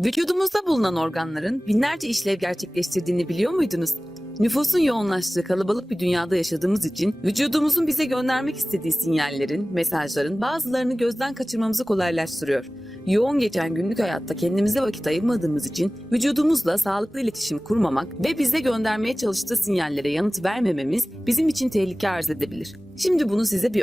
Vücudumuzda bulunan organların binlerce işlev gerçekleştirdiğini biliyor muydunuz? Nüfusun yoğunlaştığı kalabalık bir dünyada yaşadığımız için vücudumuzun bize göndermek istediği sinyallerin, mesajların bazılarını gözden kaçırmamızı kolaylaştırıyor. Yoğun geçen günlük hayatta kendimize vakit ayırmadığımız için vücudumuzla sağlıklı iletişim kurmamak ve bize göndermeye çalıştığı sinyallere yanıt vermememiz bizim için tehlike arz edebilir. Şimdi bunu size bir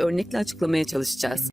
örnekle açıklamaya çalışacağız.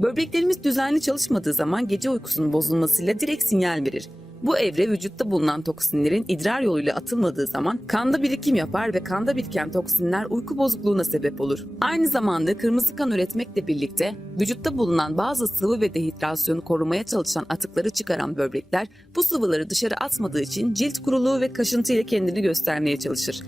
Böbreklerimiz düzenli çalışmadığı zaman gece uykusunun bozulmasıyla direkt sinyal verir. Bu evre vücutta bulunan toksinlerin idrar yoluyla atılmadığı zaman kanda birikim yapar ve kanda biriken toksinler uyku bozukluğuna sebep olur. Aynı zamanda kırmızı kan üretmekle birlikte vücutta bulunan bazı sıvı ve dehidrasyonu korumaya çalışan atıkları çıkaran böbrekler bu sıvıları dışarı atmadığı için cilt kuruluğu ve kaşıntı ile kendini göstermeye çalışır.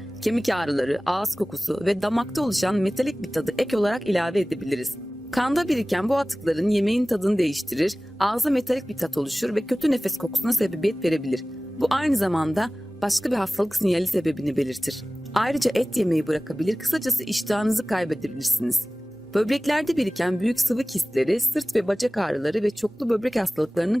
Kemik ağrıları, ağız kokusu ve damakta oluşan metalik bir tadı ek olarak ilave edebiliriz. Kanda biriken bu atıkların yemeğin tadını değiştirir, ağza metalik bir tat oluşur ve kötü nefes kokusuna sebebiyet verebilir. Bu aynı zamanda başka bir hastalık sinyali sebebini belirtir. Ayrıca et yemeyi bırakabilir, kısacası iştahınızı kaybedebilirsiniz. Böbreklerde biriken büyük sıvı kistleri, sırt ve bacak ağrıları ve çoklu böbrek hastalıklarının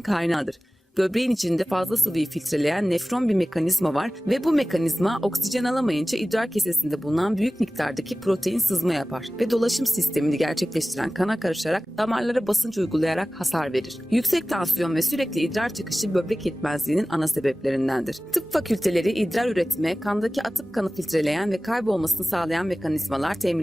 kaynağıdır. Böbreğin içinde fazla sıvıyı filtreleyen nefron bir mekanizma var ve bu mekanizma oksijen alamayınca idrar kesesinde bulunan büyük miktardaki protein sızma yapar ve dolaşım sistemini gerçekleştiren kana karışarak damarlara basınç uygulayarak hasar verir. Yüksek tansiyon ve sürekli idrar çıkışı böbrek yetmezliğinin ana sebeplerindendir. Tıp fakülteleri idrar üretme, kandaki atık kanı filtreleyen ve kaybolmasını sağlayan mekanizmalar temin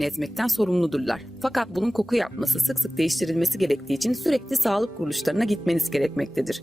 etmekten sorumludurlar. Fakat bunun koku yapması sık sık değiştirilmesi gerektiği için sürekli sağlık kuruluşlarına gitmeniz gerekmektedir.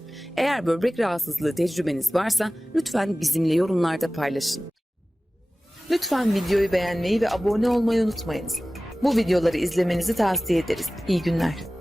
Eğer böbrek rahatsızlığı tecrübeniz varsa lütfen bizimle yorumlarda paylaşın. Lütfen videoyu beğenmeyi ve abone olmayı unutmayınız. Bu videoları izlemenizi tavsiye ederiz. İyi günler.